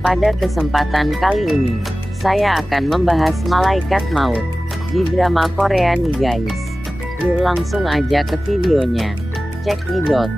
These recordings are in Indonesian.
Pada kesempatan kali ini, saya akan membahas Malaikat Maut di drama Korea nih guys. Yuk langsung aja ke videonya. Cek idot.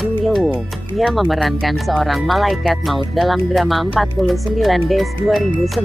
Jung Il Woo, ia memerankan seorang malaikat maut dalam drama 49 Days 2011.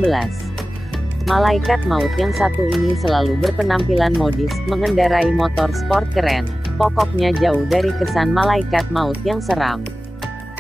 Malaikat maut yang satu ini selalu berpenampilan modis, mengendarai motor sport keren. Pokoknya jauh dari kesan malaikat maut yang seram.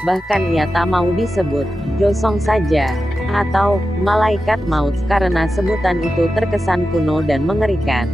Bahkan ia tak mau disebut Josong saja, atau malaikat maut karena sebutan itu terkesan kuno dan mengerikan.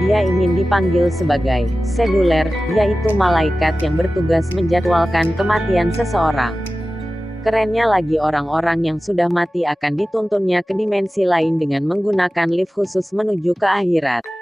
Dia ingin dipanggil sebagai seduler, yaitu malaikat yang bertugas menjadwalkan kematian seseorang. Kerennya lagi orang-orang yang sudah mati akan dituntunnya ke dimensi lain dengan menggunakan lift khusus menuju ke akhirat.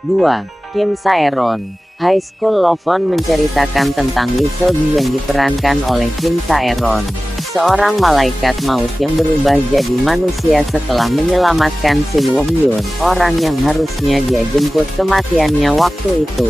2. Kim Saeron High School Lovon menceritakan tentang Lee yang diperankan oleh Kim Saeron. Seorang malaikat maut yang berubah jadi manusia setelah menyelamatkan Shin Won Yun, orang yang harusnya dia jemput kematiannya waktu itu.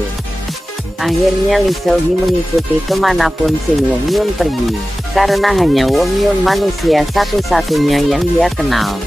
Akhirnya Lee Seogi mengikuti ke mana pun Shin Won Yun pergi, karena hanya Won Yun manusia satu-satunya yang dia kenal.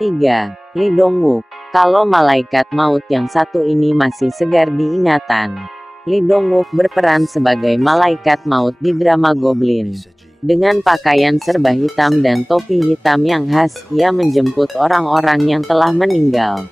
Tiga, Lee Dong Wook. Kalau malaikat maut yang satu ini masih segar diingatan. Lee Dong Wook berperan sebagai malaikat maut di drama Goblin. Dengan pakaian serba hitam dan topi hitam yang khas, ia menjemput orang-orang yang telah meninggal.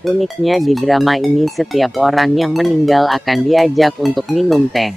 Uniknya di drama ini setiap orang yang meninggal akan diajak untuk minum teh.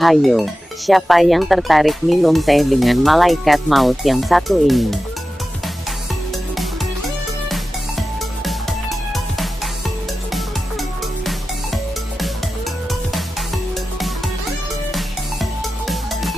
Hayo, siapa yang tertarik minum teh dengan malaikat maut yang satu ini?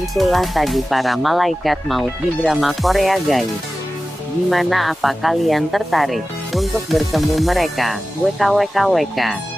Itulah tadi para malaikat maut di drama Korea guys. Gimana apa kalian tertarik untuk bertemu mereka? WKWKWK.